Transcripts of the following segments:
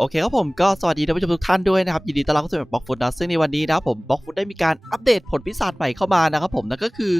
โอเคครับผมก็สวัสดีท่านผู้ชมทุกท่านด้วยนะครับ ยินดีต้อนรับเข้าสู่บล็อกฟุตนะซึ่งในวันนี้นะครับผมบล็อกฟุตได้มีการอัปเดตผลพิศาจใหม่เข้ามานะครับผมนั่นก็คือ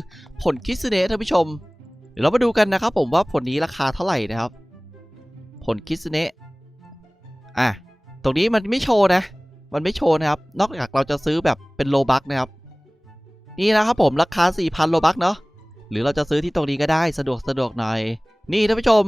ผลคิสเนะท่านผู้ชม เดี๋ยวเรามาดูกันนะครับผมว่าผลนี้ราคาเท่าไหร่นะครับ ผลคิสเนะอะตรงนี้มันไม่โชว์นะ มันไม่โชว์นะครับ นอกจากเราจะซื้อแบบเป็นโลบักนะครับ นี่นะครับผมราคา 4,000โลบักเนาะหรือเราจะซื้อที่ตรงนี้ก็ได้สะดวกสะดวกหน่อย นี่ท่านผู้ชม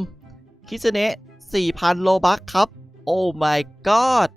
คิสเนะ4,000โลบักครับ โอ้ my god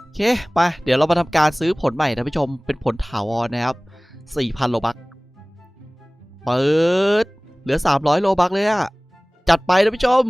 โอเค ไป เดี๋ยวเรามาทำการซื้อผลใหม่ท่านผู้ชม เป็นผลถาวรนะครับ 4,000 โลบักเปิด เหลือ 300 โลบักเลยอะจัดไปท่านผู้ชม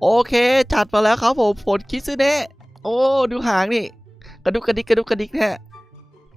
โอเค จัดมาแล้วครับผมผลคิซึเนะโอ้ ดูหางนี่ กระดุกกระดิกกระดุกกระดิกแน่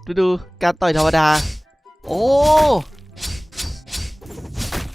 ดูดูการต่อยธรรมดา โอ้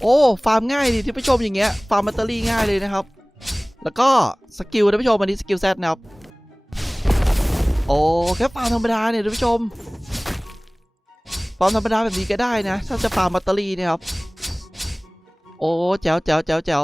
โอ้ ฟาร์มง่ายดิท่านผู้ชมอย่างเงี้ย ฟาร์มแบตเตอรี่ง่ายเลยนะครับ แล้วก็สกิลท่านผู้ชมอันนี้สกิลแซดนะครับ โอ้แค่ฟาร์มธรรมดาเนี่ยท่านผู้ชมฟาร์มธรรมดาแบบนี้ก็ได้นะ ถ้าจะฟาร์มแบตเตอรี่เนี่ยครับ โอ้แจ๋วแจ๋วแจ๋วแจ๋ว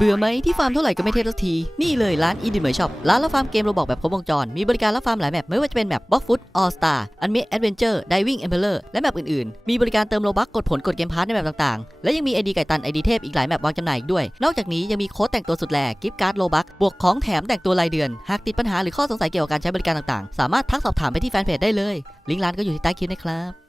เบื่อไหมที่ฟาร์มเท่าไหร่ก็ไม่เทสักที นี่เลยร้านอีดิเมอร์ช็อปร้านรับฟาร์มเกมโรบอกแบบครบวงจร มีบริการรับฟาร์มหลายแมปไม่ว่าจะเป็นแมปบล็อกฟุตออสตาร์อันเมดแอดเวนเจอร์ไดวิ่งเอ็มเพลเลอร์และแมปอื่นๆ มีบริการเติมโลบักกดผลกดเกมพาร์ทในแมปต่างๆ และยังมีไอดีไก่ตันไอดีเทพอีกหลายแมปวางจำหน่ายอีกด้วย นอกจากนี้ยังมีโค้ดแต่งตัวสุดแหลกกิฟต์การ์ดโลบักบวกของแถมแต่งตัวรายเดือนหากติดปัญหาหรือข้อสงสัยเกี่ยวกับการใช้บริการต่างๆ สามารถทักสอบถามไปที่แฟนเพจได้เลยลิงก์ร้านก็อยู่ที่ใต้คลิปนะครับ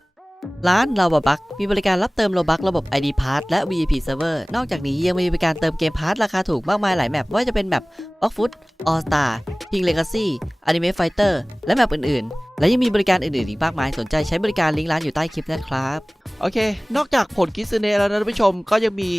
ร้านลาวบักมีบริการรับเติมโลบักระบบ ID Pass และ VIP Server นอกจากนี้ยังมีบริการเติมเกมพาร์ทราคาถูกมากมายหลายแมปว่าจะเป็นแมป o c k f o o t All Star King Legacy Anime Fighter และแมปอื่นๆ และยังมีบริการอื่นๆ อีกมากมายสนใจใช้บริการลิงก์ร้านอยู่ใต้คลิปนะครับ โอเค นอกจากผลคิซเนแล้วนะท่านผู้ชมก็ยังมี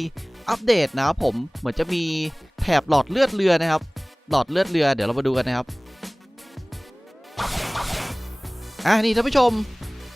อัปเดตนะครับผมเหมือนจะมีแถบหลอดเลือดเรือนะครับ หลอดเลือดเรือเดี๋ยวเรามาดูกันนะครับอะนี่ท่านผู้ชม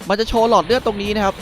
มันจะโชว์หลอดเลือดตรงนี้นะครับ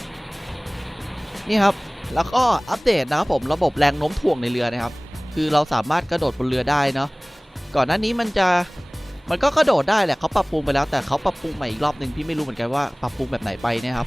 นี่ครับ แล้วก็อัปเดตนะครับผมระบบแรงโน้มถ่วงในเรือนะครับ คือเราสามารถกระโดดบนเรือได้เนาะ ก่อนหน้านี้มันจะมันก็กระโดดได้แหละเขาปรับปรุงไปแล้วแต่เขาปรับปรุงใหม่อีกรอบหนึ่งพี่ไม่รู้เหมือนกันว่าปรับปรุงแบบไหนไปนะครับ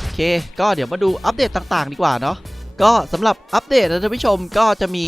โอเค ก็เดี๋ยวมาดูอัปเดตต่างๆ ดีกว่าเนาะ ก็สำหรับอัปเดตนะท่านผู้ชมก็จะมี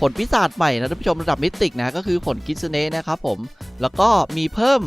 ผลพิศาจใหม่นะท่านผู้ชมระดับมิติกนะก็คือผลคิสเนะนะครับผม แล้วก็มีเพิ่ม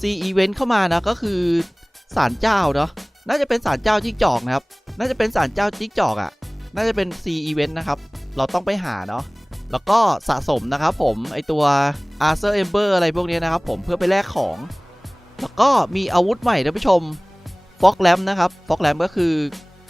C event เข้ามานะก็คือ ศาลเจ้าเนาะน่าจะเป็นศาลเจ้าจิ้งจอกนะครับ น่าจะเป็นศาลเจ้าจิ้งจอกอะ่ะ น่าจะเป็น C event นะครับ เราต้องไปหาเนาะแล้วก็สะสมนะครับผมไอตัว Arthur Ember อะไรพวกนี้นะครับผมเพื่อไปแลกของ แล้วก็มีอาวุธใหม่ท่านผู้ชมฟอกแลมนะครับฟอกแลมก็คือ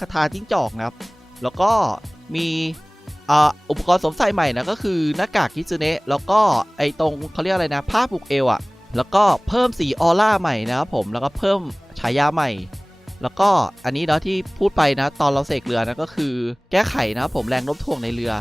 คาถาจิ้งจอกนะครับ แล้วก็มีอุปกรณ์สวมใส่ใหม่นะก็คือหน้ากากคิซึเนะแล้วก็ไอตรงเขาเรียกอะไรนะผ้าผูกเอวอะแล้วก็เพิ่มสีออร่าใหม่นะครับผมแล้วก็เพิ่มายาใหม่ แล้วก็อันนี้เนาะที่พูดไปนะ ตอนเราเสกเรือนะก็คือ แก้ไขนะครับผมแรงโน้มถ่วงในเรือ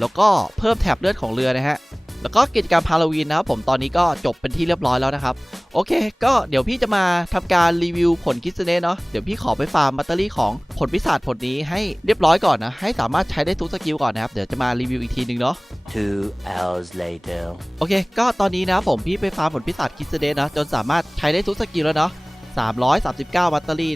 แล้วก็เพิ่มแถบเลือดของเรือนะฮะแล้วก็กิจกรรมฮาโลวีนนะครับผมตอนนี้ก็จบเป็นที่เรียบร้อยแล้วนะครับ โอเค ก็เดี๋ยวพี่จะมาทำการรีวิวผลคิสเน่เนาะเดี๋ยวพี่ขอไปฟาร์มแบตเตอรี่ของผลพิศาจผลนี้ให้เรียบร้อยก่อนนะ ให้สามารถใช้ได้ทุกสกิลก่อนนะครับ เดี๋ยวจะมารีวิวอีกทีหนึ่งเนาะ Two hours later. โอเค ก็ตอนนี้นะครับผมพี่ไปฟาร์มผลพิศาจคิสเน่นะจนสามารถใช้ได้ทุกสกิลแล้วเนาะ 339 แบตเตอรี่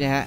นะฮะ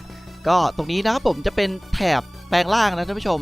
ก็ตรงนี้นะครับผมจะเป็นแถบแปลงร่างนะท่านผู้ชม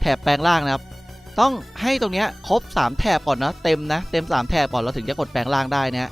แถบแปลงร่างนะครับ ต้องให้ตรงนี้ครบ 3 แถบก่อนนะเต็มนะเต็ม 3 แถบก่อนเราถึงจะกดแปลงร่างได้นะฮะ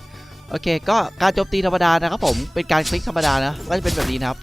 โอเค ก็การโจมตีธรรมดานะครับผมเป็นการคลิกธรรมดานะก็จะเป็นแบบนี้นะครับ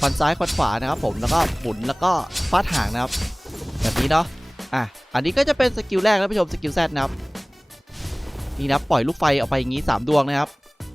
ฟันซ้ายฟันขวานะครับผมแล้วก็หมุนแล้วก็ฟาดหางนะครับ แบบนี้เนาะอะอันนี้ก็จะเป็นสกิลแรกนะท่านผู้ชมสกิลแซดนะครับนี่นะปล่อยลูกไฟออกไปอย่างนี้ 3 ดวงนะครับ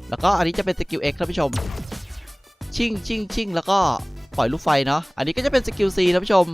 แล้วก็อันนี้จะเป็นสกิล X ท่านผู้ชม ชิ่งชิ่งชิ่งแล้วก็ปล่อยลูกไฟเนาะอันนี้ก็จะเป็นสกิล C ท่านผู้ชม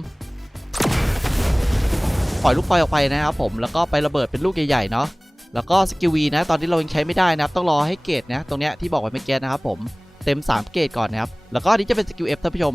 ปล่อยลูกไฟออกไปนะครับผมแล้วก็ไประเบิดเป็นลูกใหญ่ๆเนาะแล้วก็สกิล V นะตอนนี้เรายังใช้ไม่ได้นะครับต้องรอให้เกรดนะตรงเนี้ยที่บอกไว้เมื่อกี้นะครับผมเต็ม 3 เกรดก่อนนะครับแล้วก็อันนี้จะเป็นสกิล F ท่านผู้ชม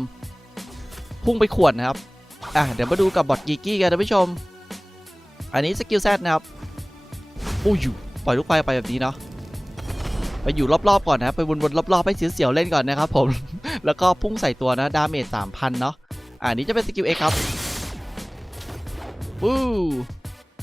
พุ่งไปขวดนะครับอะเดี๋ยวมาดูกับบอทกีกี้กันท่านผู้ชม อันนี้สกิล Z นะครับอู้ยปล่อยลูกไฟไปแบบนี้เนาะ ไปอยู่รอบๆก่อนนะไปวนๆรอบๆให้เสียวๆเล่นก่อนนะครับผม แล้วก็พุ่งใส่ตัวนะดาเมจ3,000เนาะอ่านี้จะเป็นสกิล X ครับวู้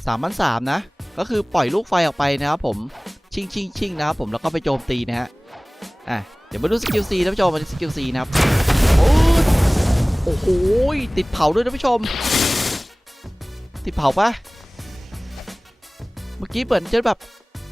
สามพันสามนะ ก็คือปล่อยลูกไฟออกไปนะครับผมชิงชิงชิงนะครับผมแล้วก็ไปโจมตีนะฮะอะเดี๋ยวมาดูสกิล C ท่านผู้ชมมาดูสกิล C นะครับโอ้โหติดเผาด้วยท่านผู้ชม ติดเผาปะเมื่อกี้เหมือนจะแบบ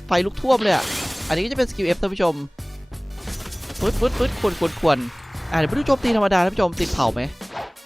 ไฟลุกท่วมเลยอะ อันนี้ก็จะเป็นสกิล F ท่านผู้ชมปึ๊ดปึ๊ดปึ๊ดควรควรควรอะเดี๋ยวไปดูโจมตีธรรมดาท่านผู้ชมติดเผาไหม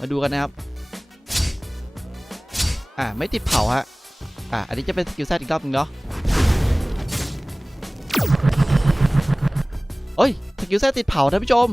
มาดูกันนะครับ อะไม่ติดเผาฮะอะอันนี้จะเป็นสกิลแซดอีกรอบนึงเนาะเอ้ยสกิลแซดติดเผาท่านผู้ชม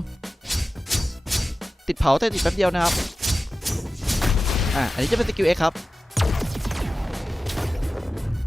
ติดเผาแต่ติดแป๊บเดียวนะครับอะอันนี้จะเป็นสกิล X ครับ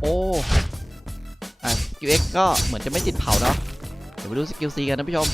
โอ้ กิล X ก็เหมือนจะไม่ติดเผาเนาะ เดี๋ยวไปดูสกิล C กันนะผู้ชม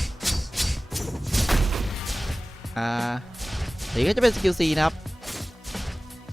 อ่าเดี๋ยวก็จะเป็นสกิล C นะครับ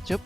ชึบ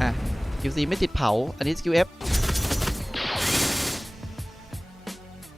อะสกิล C ไม่ติดเผา อันนี้สกิล F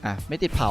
อะไม่ติดเผา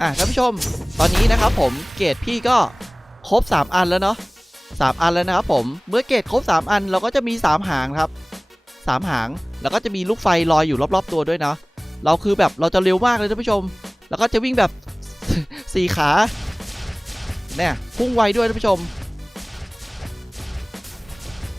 อะท่านผู้ชม ตอนนี้นะครับผมเกรดพี่ก็ครบ 3 อันแล้วเนาะ3 อันแล้วนะครับผม เมื่อเกรดครบ 3 อันเราก็จะมี 3 หางครับ 3 หาง แล้วก็จะมีลูกไฟลอยอยู่รอบ ๆ ตัวด้วยนะ เราคือแบบเราจะเร็วมากเลยท่านผู้ชม แล้วก็จะวิ่งแบบสี่ขาเนี่ยพุ่งไวด้วยท่านผู้ชม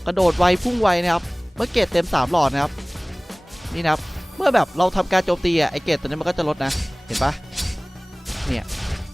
กระโดดไวพุ่งไวนะครับเมื่อเกรดเต็ม 3 หลอดนะครับนี่นะครับเมื่อแบบเราทำการโจมตีอะไอเกรดตัวนี้มันก็จะลดนะ เห็นปะเนี่ย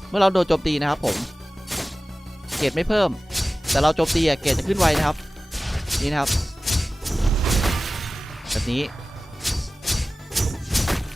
เมื่อเราโดนโจมตีนะครับผมเกรดไม่เพิ่ม แต่เราโจมตีอะเกรดจะขึ้นไวนะครับนี่นะครับ แบบนี้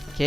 โอเค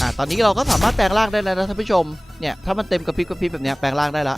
อ่าตอนนี้เราก็สามารถแปลงร่างได้แล้วนะท่านผู้ชม เนี่ย ถ้ามันเต็มกระพริบกระพริบแบบเนี้ยแปลงร่างได้ละ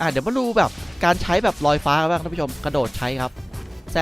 อ่าเดี๋ยวมาดูแบบการใช้แบบลอยฟ้ากันบ้างท่านผู้ชม กระโดดใช้ครับ Z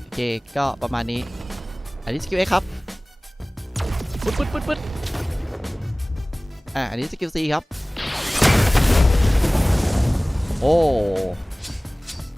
โอเค ก็ประมาณนี้ อันนี้สกิล X ครับ ปึ๊ดปึ๊ดปึ๊ดปึ๊ดอ่าอันนี้สกิล C ครับ โอ้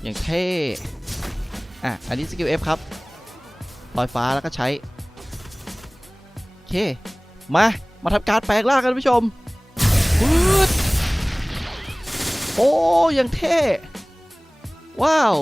อย่างเท่ อะ อันนี้สกิล F ครับลอยฟ้าแล้วก็ใช้ โอเค มา มาทำการแปลงร่างกันท่านผู้ชมปื๊ดโอ้ยังเท่ ว้าว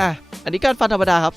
อะ อันนี้การฟันธรรมดาครับ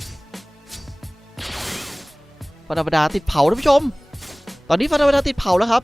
ฟันธรรมดาติดเผาท่านผู้ชม ตอนนี้ฟันธรรมดาติดเผาแล้วครับ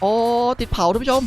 โอ้ติดเผาท่านผู้ชม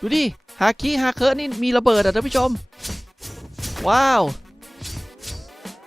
ดูดิ ฮาคิฮาเคิร์นี่มีระเบิดอะท่านผู้ชม ว้าว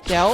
แจ๋ว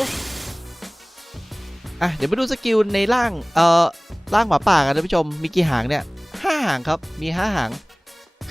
อะเดี๋ยวมาดูสกิลในร่าง เอ่อ ร่างหมาป่ากันท่านผู้ชม มีกี่หางเนี่ยห้าหางครับ มีห้าหาง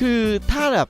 คือถ้าแบบ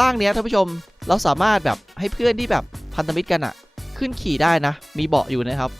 ร่างเนี้ยท่านผู้ชม เราสามารถแบบให้เพื่อนที่แบบพันธมิตรกันอะขึ้นขี่ได้นะ มีเบาะอยู่นะครับ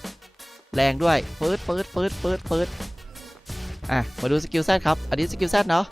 แรงด้วยเฟิร์สเฟิร์สเฟิร์สเฟิร์สเฟิร์สอะ มาดูสกิลแซดครับ อันนี้สกิลแซดเนาะ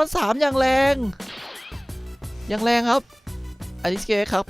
พันสามอย่างแรง อย่างแรงครับอันนี้สกิลครับ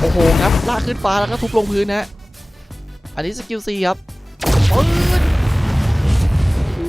โอ้โหครับลากขึ้นฟ้าแล้วก็ทุบลงพื้นนะอันนี้สกิลซีครับปืนโอ้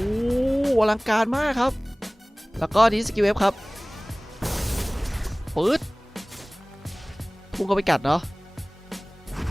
อลังการมากครับ แล้วก็อันนี้สกิลเวฟครับปืดพุ่งเข้าไปกัดเนาะ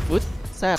ปืดแซด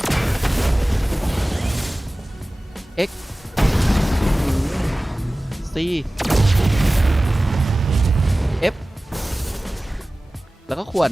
X C F แล้วก็ควร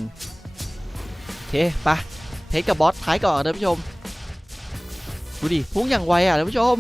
โอเคปะเทสกับบอสท้ายก่อนนะท่านผู้ชม ดูดิพุ่งอย่างไวอะท่านผู้ชม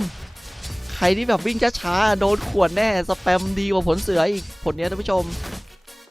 ใครที่แบบวิ่งช้าๆโดนขวนแน่สแปมดีกว่าผลเสืออีกผลเนี้ยท่านผู้ชม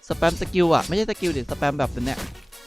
สแปมสกิลอะไม่ใช่สกิลดิสแปมแบบเนี้ย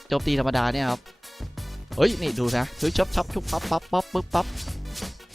โจมตีธรรมดาเนี่ยครับเฮ้ยนี่ดูนะคือชับชับชุบปั๊บปั๊บปั๊บปึ๊บปั๊บ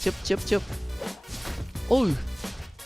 ชึบชึบชึบอุ้ย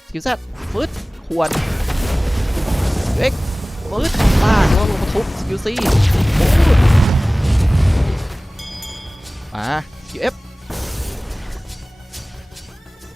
สกิลแซดฟึดควรเอ็ก ฟึดลากแล้วลงมาทุบสกิลซีโอ้ยมา QF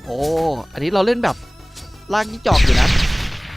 โอ้อันนี้เราเล่นแบบล่างยี่จอกอยู่นะ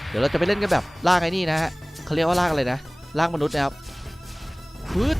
เดี๋ยวเราจะไปเล่นกันแบบล่างไอ้นี่นะฮะเขาเรียกว่าล่างอะไรนะล่างมนุษย์นะครับพืด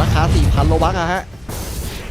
ราคา4,000โลบักอะฮะ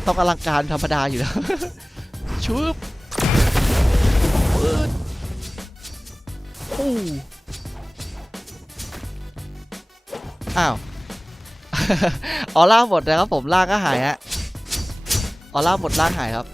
ต้องอลังการธรรมดาอยู่แล้วชุบ พืดโอ้อ้าว ออร่าหมดนะครับผมล่างก็หายฮะ ออร่าหมดล่างหายครับ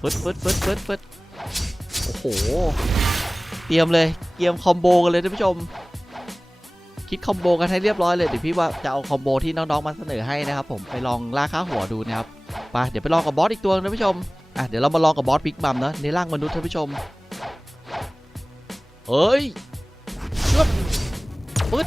ฟึดฟึดฟึดฟึดฟึดโอ้โห เตรียมเลย เตรียมคอมโบกันเลยท่านผู้ชม คิดคอมโบกันให้เรียบร้อยเลย เดี๋ยวพี่ว่าจะเอาคอมโบที่น้องๆมาเสนอให้นะครับผม ไปลองล่าค่าหัวดูนะครับ ไป เดี๋ยวไปลองกับบอสอีกตัวนะท่านผู้ชม อะเดี๋ยวเรามาลองกับบอสบิ๊กบัมนะในร่างมนุษย์ท่านผู้ชม เฮ้ยชึบปึ๊ด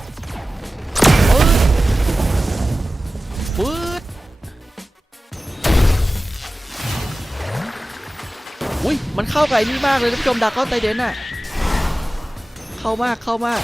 ปึ๊ดปึ๊ดอุ้ยมันเข้าไอ้นี่มากเลยท่านผู้ชมดาก้อนไตเดนน่ะ เข้ามากเข้ามาก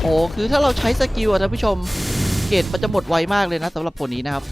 โอ้คือถ้าเราใช้สกิลอะท่านผู้ชม เกรดมันจะหมดไวมากเลยนะสำหรับคนนี้นะครับ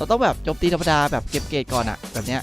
เราต้องแบบโจมตีธรรมดาแบบเก็บเกรดก่อนอะแบบเนี้ย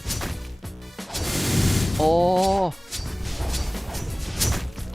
โอ้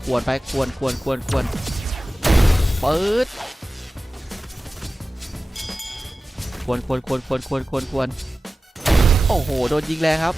ควรไปควรควรควรควรเปิดควรควรควรควรควรควรควรโอ้โห โดนยิงแรงครับ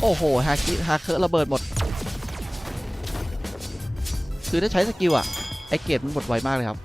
โอ้โหฮาคิฮาเคอร์ระเบิดหมด คือถ้าใช้สกิลอะไอเกตมันหมดไวมากเลยครับ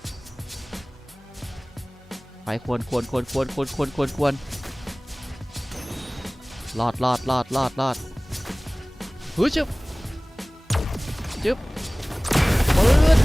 ไปควรควรควรควรควรควรควรควรรอดรอดรอดรอดรอดเฮ้ยจึ๊บจึ๊บเปิด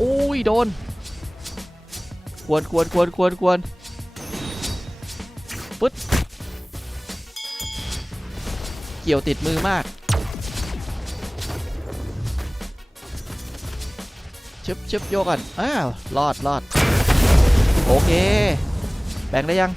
อุ้ยโดน ควรควรควรควรควรปึ๊ดเกี่ยวติดมือมาก บชึบโยกกันอ้าวรอดรอดโอเค แปลงได้ยัง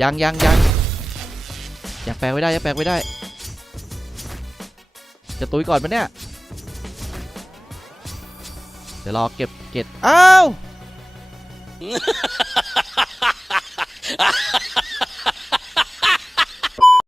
ยังยังยังยังแปลงไม่ได้ยังแปลงไม่ได้ จะตุยก่อนปะเนี่ย เดี๋ยวรอเก็บเก็บอ้าว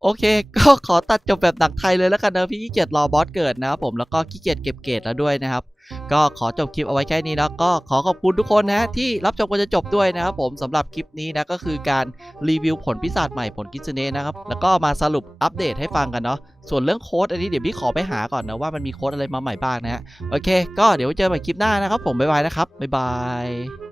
โอเค ก็ขอตัดจบแบบหนังไทยเลยแล้วกันนะพี่ขี้เกียจรอบอสเกิดนะครับผมแล้วก็ขี้เกียจเก็บเกรดแล้วด้วยนะครับ ก็ขอจบคลิปเอาไว้แค่นี้นะก็ขอขอบคุณทุกคนนะที่รับชมกันจะจบด้วยนะครับผมสำหรับคลิปนี้นะก็คือการรีวิวผลพิศาจใหม่ผลกิจเน่นะครับแล้วก็มาสรุปอัปเดตให้ฟังกันเนาะส่วนเรื่องโค้ดอันนี้เดี๋ยวพี่ขอไปหาก่อนนะว่ามันมีโค้ดอะไรมาใหม่บ้างนะฮะโอเค ก็เดี๋ยวเจอกันใหม่คลิปหน้านะครับผมบ๊ายบายนะครับบ๊ายบาย